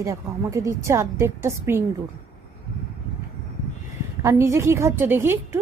এই দেখো আমাকে দিচ্ছে আর্ধেকটা স্প্রিং রোল আর নিজে কি খাচ্ছ দেখি একটু?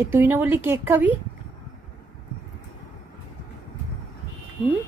এ তুই না বললি কেক খাবি? হুম?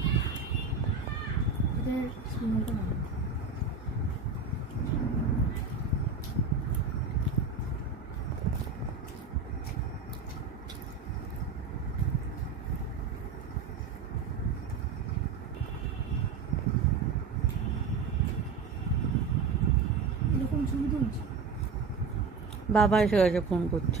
বাবা এসে গেছে ফোন করছে।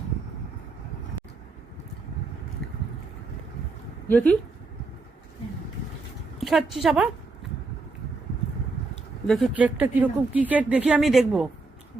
দেখি কি? খাচ্ছিস আবার? দেখি কেকটা কীরকম কি কেক দেখি আমি দেখব।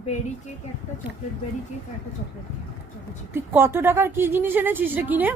বেরি কেক একটা চকলেট বেরি কেক একটা চকলেট কেক চকলেট চিপ তুই কত টাকার কি জিনিস এনেছিস রে কিনে?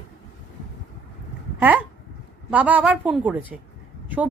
হ্যাঁ? বাবা আবার ফোন করেছে।